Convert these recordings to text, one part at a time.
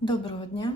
Доброго дня.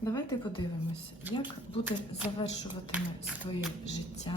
Давайте подивимось, як буде завершуватиме своє життя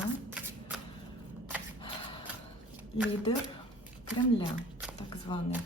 лідер Кремля, так званий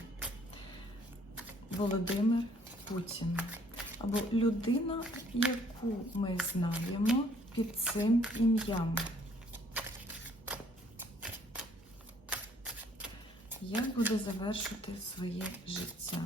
Володимир Путін. Або людина, яку ми знаємо під цим ім'ям. Як буде завершити своє життя?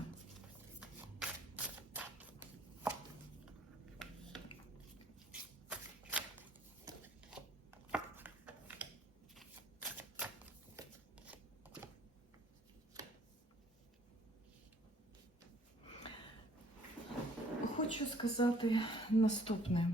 Хочу сказати наступне.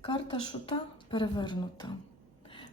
Карта шута перевернута.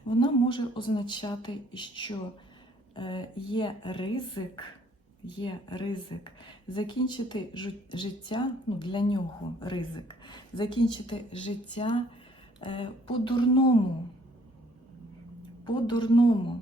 Вона може означати, що е, є ризик, є ризик закінчити життя, ну для нього ризик, закінчити життя е, по-дурному. По-дурному.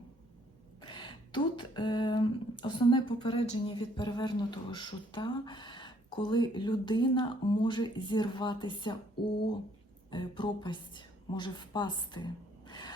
Тут е, основне попередження від перевернутого шута, коли людина може зірватися у е, пропасть, може впасти.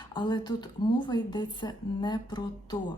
Але тут мова йдеться не про то,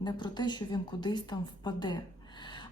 не про те, що він кудись там впаде,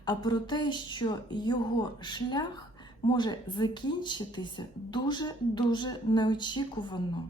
а про те, що його шлях може закінчитися дуже-дуже неочікувано.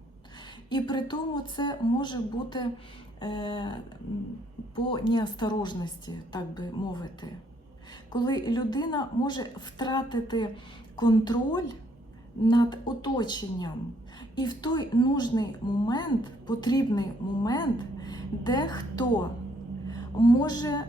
І при тому це може бути е, по неосторожності, так би мовити. Коли людина може втратити контроль над оточенням, і в той нужний момент, потрібний момент, дехто може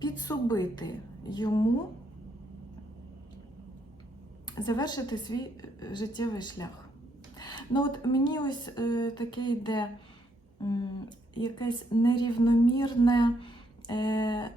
підсобити йому завершити свій е, життєвий шлях. Ну от мені ось е, таке йде м, якесь нерівномірне е,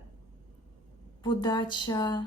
подача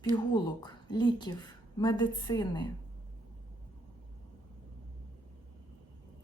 пігулок, ліків, медицини.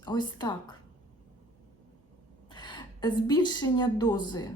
Ось так. Збільшення дози.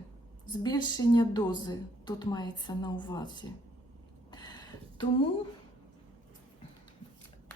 Збільшення дози тут мається на увазі. Тому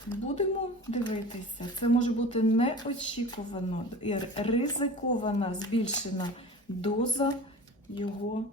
будемо дивитися. Це може бути неочікувано і ризикована збільшена доза його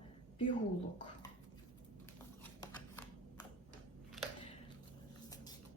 пігулок.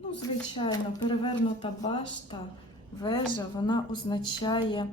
Ну, звичайно, перевернута башта, вежа, вона означає,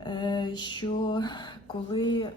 е, що коли е,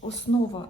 основа,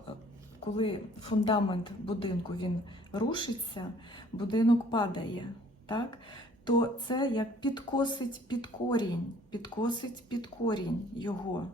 коли фундамент будинку він рушиться, будинок падає, так? то це як підкосить під корінь, підкосить під корінь його.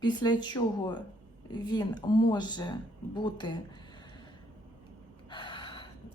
Після чого він може бути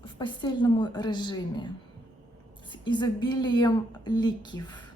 в постільному режимі з ізобілієм ліків.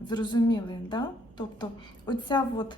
Зрозуміли, да? Тобто оця от,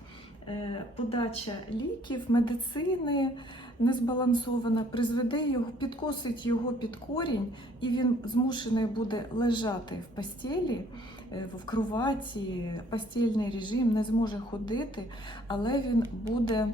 е, подача ліків, медицини незбалансована, призведе його, підкосить його під корінь, і він змушений буде лежати в постелі, е, в кроваті, постільний режим, не зможе ходити, але він буде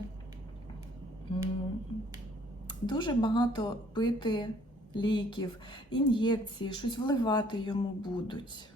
дуже багато пити ліків, ін'єкції, щось вливати йому будуть.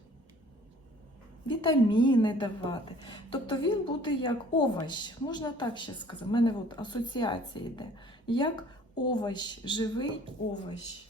Вітаміни давати. Тобто він буде як овощ, можна так ще сказати. У мене от асоціація йде. Як овощ, живий овощ.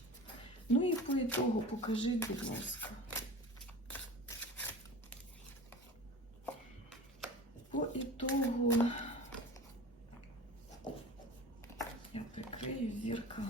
Ну і по ітогу покажіть, будь ласка. По ітогу я прикрию зірка.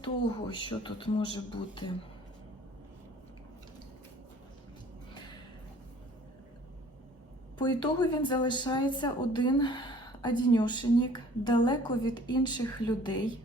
Ітогу, що тут може бути? По ітогу він залишається один одіньошенік, далеко від інших людей.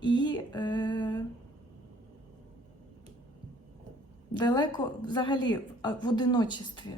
І е, далеко взагалі в одиночестві.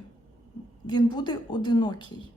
Він буде одинокий.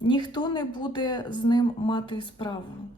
Ніхто не буде з ним мати справу.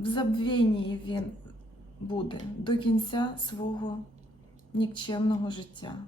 В забвінні він буде до кінця свого нікчемного життя.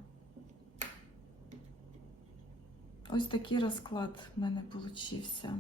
Ось такий розклад в мене получився.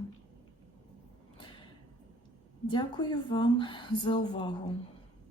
Дякую вам за увагу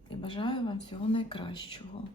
і бажаю вам всього найкращого.